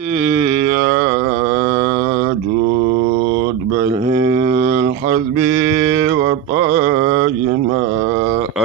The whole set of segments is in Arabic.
يا جود به ماء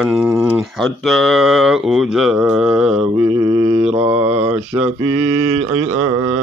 حتى أجاور شفيع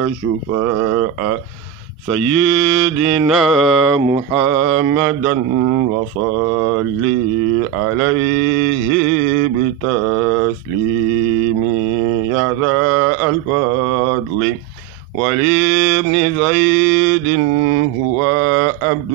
الشفاعة سيدنا محمدا وصلي بتسليم يا ذا الفضل. ولابن زيد هو عبد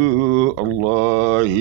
الله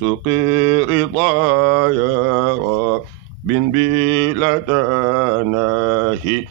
سقي رضا يا رب بلا تناهي.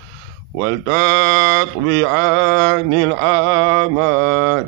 ولتطوي عن العامى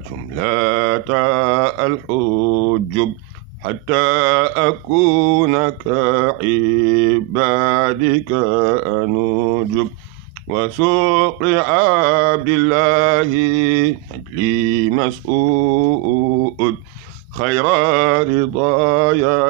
جملة الحجب. حتى أكون كعبادك أنجب وسوق عبد الله لي مسؤول. خير رضايا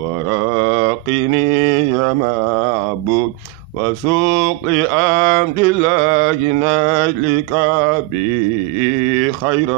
وراقني يا معبود. وسوق عبد الله نجلك به خير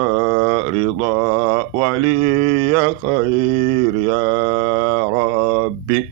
رضا ولي خير يا ربي.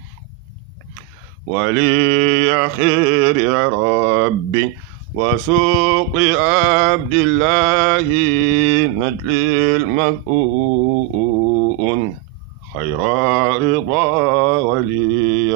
ولي خير يا ربي. وسوق عبد الله نجل المذؤون خير رضا ولي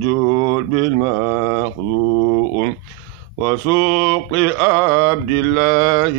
جود بالمخزوء وسوق عبد الله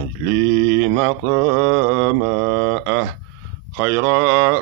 نجلي مقامه. خير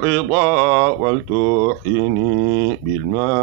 رضا ولتحيني بالمكرماء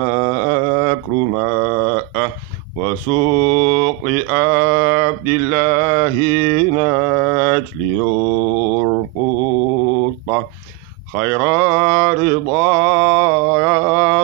وسوق عبد الله نجلي يرفض خير رضا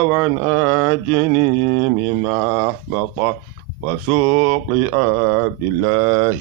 ونجني مما أحبط وسوق عبد الله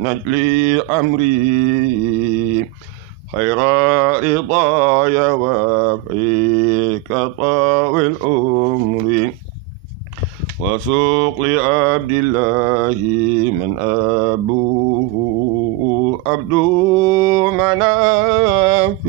نجلي أمري. خير رضايا وفيك طاوي الأمر وسوق عبد الله من أبوه عبد مناف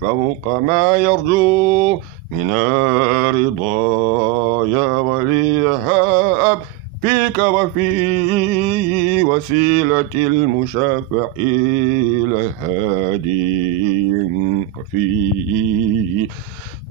فوق ما يرجو من الرضا يا وليها أب فيك وفي وسيلة المشافع الهادي وفي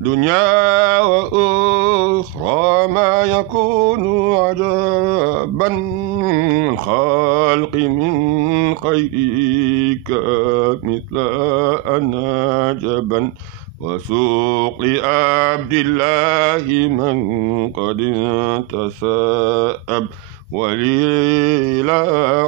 دنيا وأخرى ما يكون عجبا الخلق من خيرك مثل أنجبا وسوق عبد الله من قد تساءب وليلا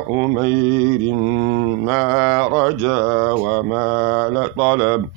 عمير ما رجا وما لطلب.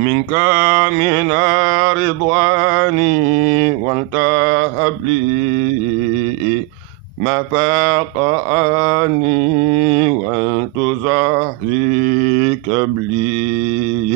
منك من رضواني والتهب لي ما فاق عني ولتزحزي كبلي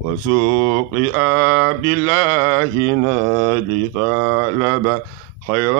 وسوق عبد الله ناجي ثعلب خير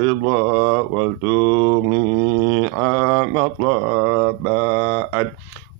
رضا ولتغني عن مطلبا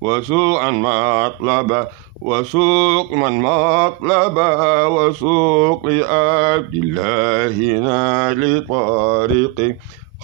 وسوءا مطلبا وسوق من مطلبا وسوق عبد الله نال طارق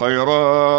خير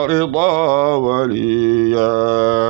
رضا وليا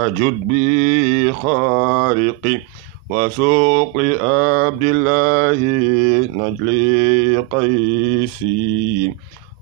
جد بي خارق. وسوق عبد الله نجلي قيسي.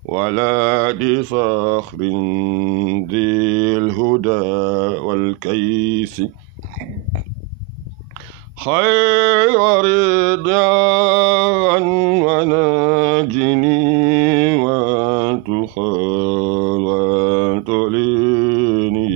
ولاد صخر ذي الهدى والكيس خير رضا وناجني وتخال وتليني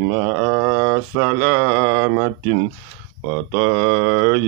مع سلامة وطي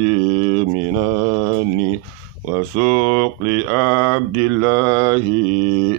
مناني وسوق لعبد الله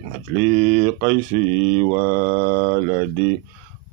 نجلي قيسي ولدي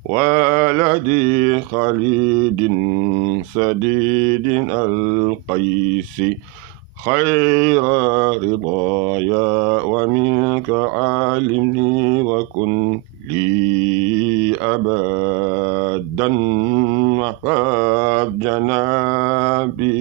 ولدي خليد سديد القيس. خير رضايا ومنك علمني وكن لي أبدا وحب جنابي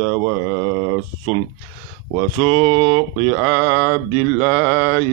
والسن وسوق عبد الله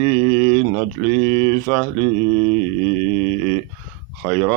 نجلي سهلي خير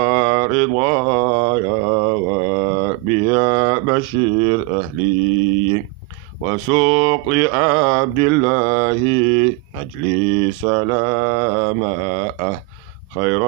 رضايا وبيا بشير أهلي. وسوق عبد الله نجلي سلاما. خير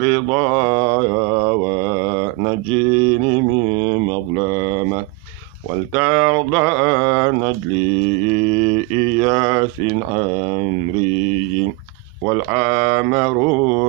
رضايا ونجيني من مظلمه ولترضى نجلي إياس عمري. والعامر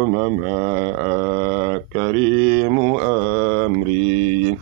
مما كريم أمري.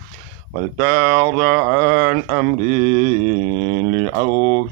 ولترضى عن أمري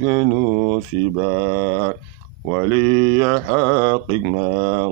نسبا ولي حقق ما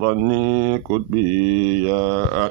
ظني كتبيا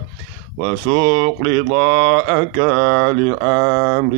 وسوق رضاءك لأمر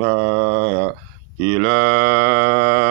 ما إلى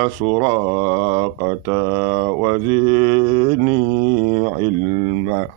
سراقة وزدني علما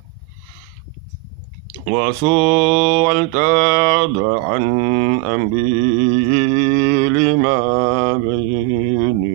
وسولت عن أمري لما بيني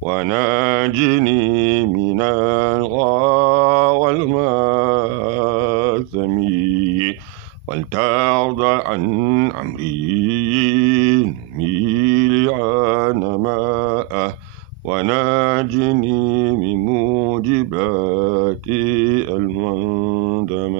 وناجني من الغى والمأثم ولترضى عن عمري نميل عن ماءه وناجني من موجبات المندماء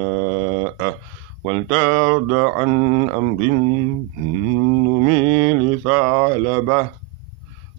ولترضى عن أمر نميل ثعلبة.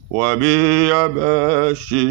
وبي بشير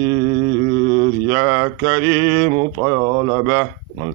يا كريم طلبه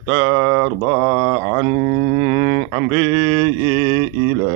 ترضى عن أمري إلى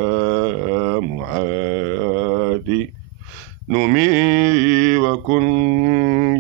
معادي. نمي وكن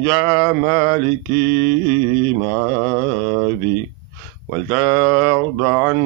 يا مالكي معاذي ولترضى عن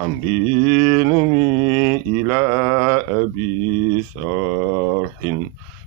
أمري نمي إلى أبي سرح.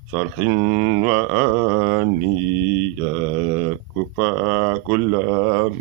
صرح وآنيا كفى كل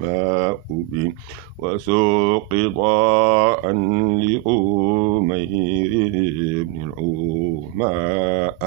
ما أبي وسوق ضاء لأمير بن العماء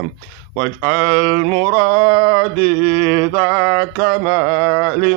واجعل مرادي ذا كمال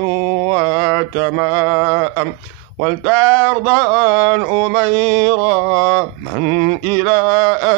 وتمام. ولترضى عن أميرا من إلى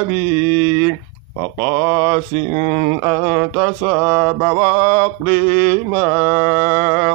أبي وقاس أنت ساب وقلي ما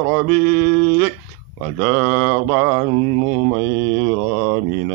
ربي وترضى مميرا من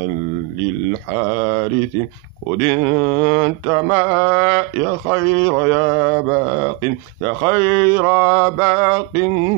للحارث قد انت ما يا خير يا باق يا خير باق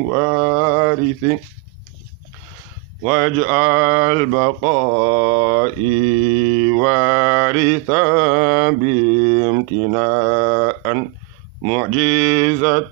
وارث واجعل بقائي وارثا بامتناء معجزة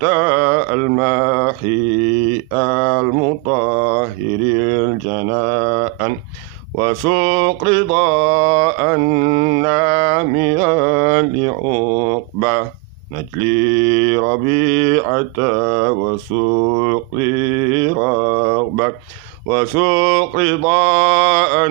الماحي المطهر الجناء وسوق رضاء ناميا لعقبة نجلي ربيعة وسوق رغبة وسوق رضاء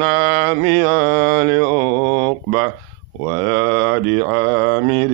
ناميا لعقبة ويا عامر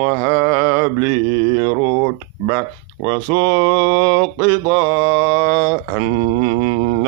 وهاب لي رتبة وسوق رضاء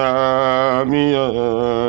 ناميا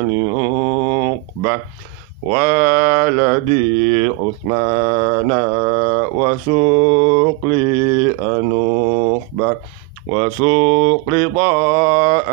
لعقبة ولدي عثمان وسوق لي أنوخبة وسوق رضاء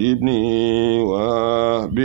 لابني وهب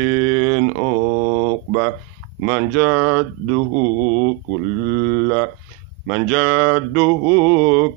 أقبة من جده كل من جده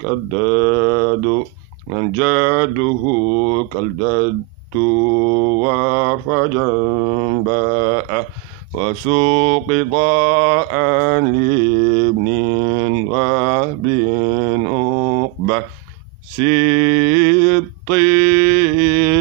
كالداد من جده كالدد وارفع جنباء وسوق ضاء لابن وهب أقبة سبطي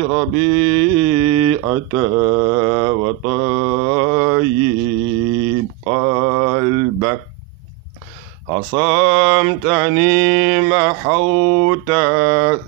ربيعة وطيب قلبك. عصمتني محوت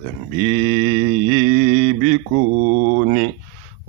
ذنبي بكوني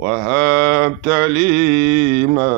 وهبت لي ما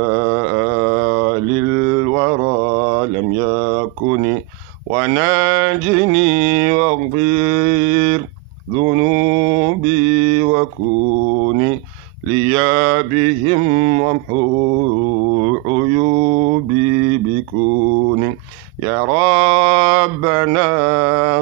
للورى لم يكن وناجني واغفر ذنوبي وكوني لي بهم وامحو عيوبي بكوني يا ربنا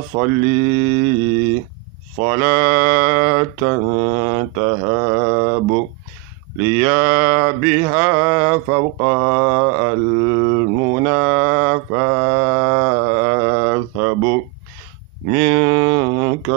صلي صلاة لي بها فوق المنافثب منك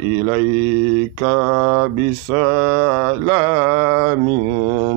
إليك بسلام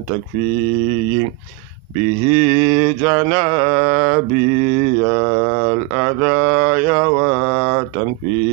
تكفي به جنابي الأذى وتنفي.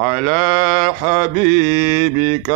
على حبيبك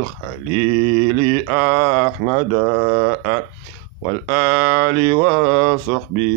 الخليل أحمد والآل وصحبه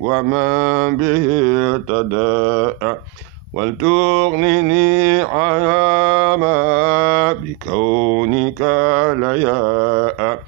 ومن به اهتدى ولتغنني على ما بكونك لياء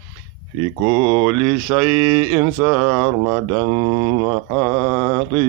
في كل شيء سرمدا وحاطينا.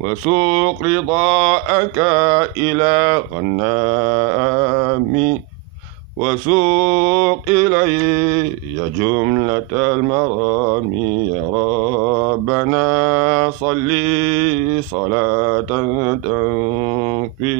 وسوق رضاءك إلى غنامي وسوق إلي جملة المرام. يا ربنا صلي صلاة تنفي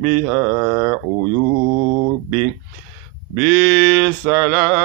بها عيوبي. بسلام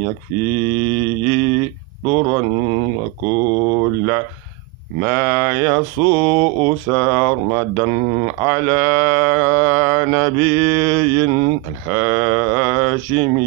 يكفي ضرا وكل ما يسوء سرمدا على نبي الهاشمي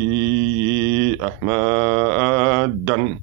أحمدا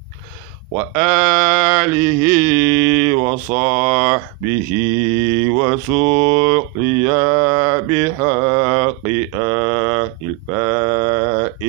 وآله وصحبه وسقيا بحق أهل الفاء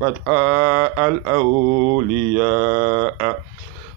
فتحاء الأولياء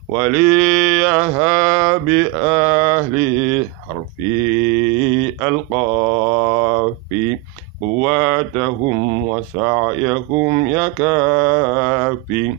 وليها بأهل حرف ألقاف. قواتهم وسعيهم يكافي.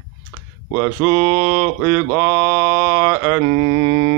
وسوق ضاء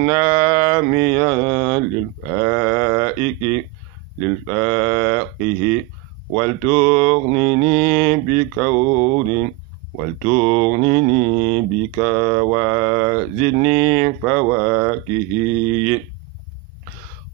ناميا للفائك للفاقه ولتغنني بكون ولتغنني بك وزدني فواكه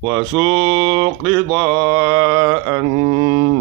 وسوق رضاء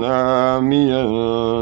ناميا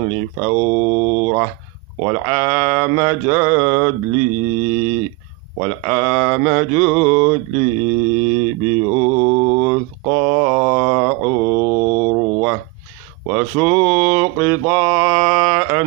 لفورة والعام جد لي والعام جد لي بأثقى عروة. وسوق ضاء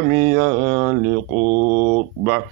ناميا لقطبة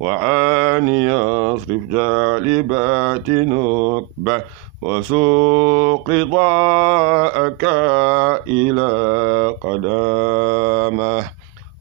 وعاني يصرف جالبات نكبة وسوق ضاءك إلى قدامه.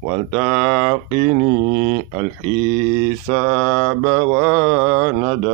ولتقني الحساب وندامه